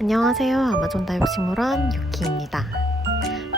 안녕하세요. 아마존 다육식물원 유키입니다.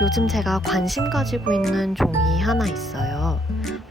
요즘 제가 관심 가지고 있는 종이 하나 있어요.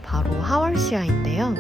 바로 하월시아인데요.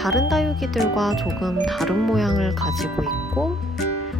다른 다육이들과 조금 다른 모양을 가지고 있고,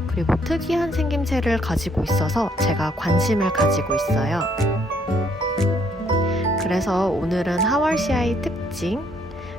그리고 특이한 생김새를 가지고 있어서 제가 관심을 가지고 있어요. 그래서 오늘은 하월시아의 특징,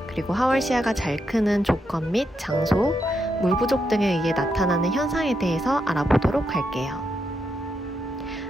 그리고 하월시아가 잘 크는 조건 및 장소, 물 부족 등에 의해 나타나는 현상에 대해서 알아보도록 할게요.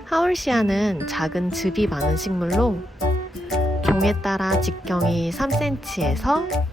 하월시아는 작은 즙이 많은 식물로 종에 따라 직경이 3cm에서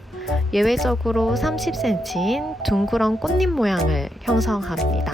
예외적으로 30cm인 둥그런 꽃잎 모양을 형성합니다.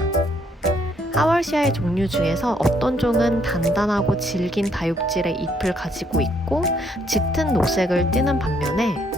하월시아의 종류 중에서 어떤 종은 단단하고 질긴 다육질의 잎을 가지고 있고 짙은 녹색을 띠는 반면에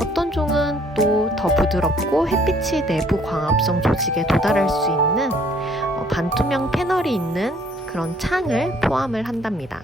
어떤 종은 또 더 부드럽고 햇빛이 내부 광합성 조직에 도달할 수 있는 어, 반투명 패널이 있는 그런 창을 포함을 한답니다.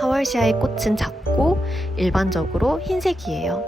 하월시아의 꽃은 작고 일반적으로 흰색이에요.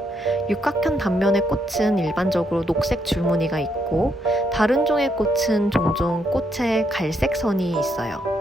육각형 단면의 꽃은 일반적으로 녹색 줄무늬가 있고 다른 종의 꽃은 종종 꽃에 갈색 선이 있어요.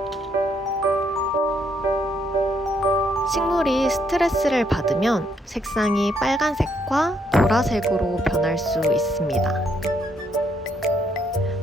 식물이 스트레스를 받으면 색상이 빨간색과 보라색으로 변할 수 있습니다.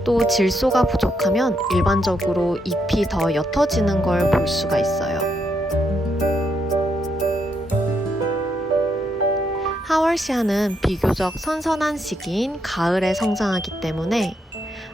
또 질소가 부족하면 일반적으로 잎이 더 옅어지는 걸 볼 수가 있어요. 하월시아는 비교적 선선한 시기인 가을에 성장하기 때문에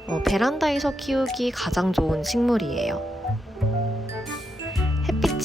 어, 베란다에서 키우기 가장 좋은 식물이에요.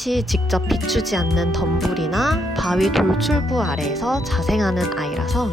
햇빛이 직접 비추지 않는 덤불이나 바위 돌출부 아래에서 자생하는 아이라서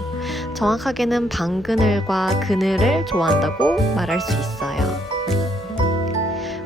정확하게는 방그늘과 그늘을 좋아한다고 말할 수 있어요.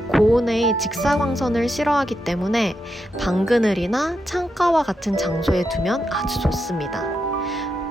고온의 직사광선을 싫어하기 때문에 방그늘이나 창가와 같은 장소에 두면 아주 좋습니다.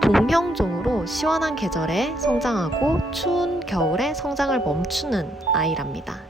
동형종으로 시원한 계절에 성장하고 추운 겨울에 성장을 멈추는 아이랍니다.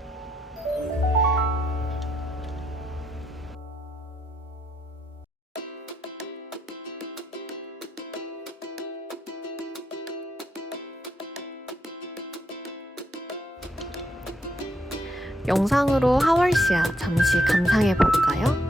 영상으로 하월시아 잠시 감상해 볼까요?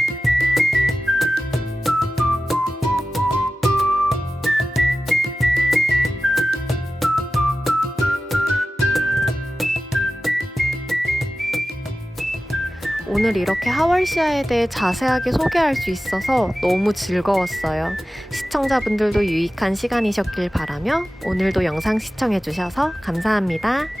오늘 이렇게 하월시아에 대해 자세하게 소개할 수 있어서 너무 즐거웠어요. 시청자분들도 유익한 시간이셨길 바라며 오늘도 영상 시청해주셔서 감사합니다.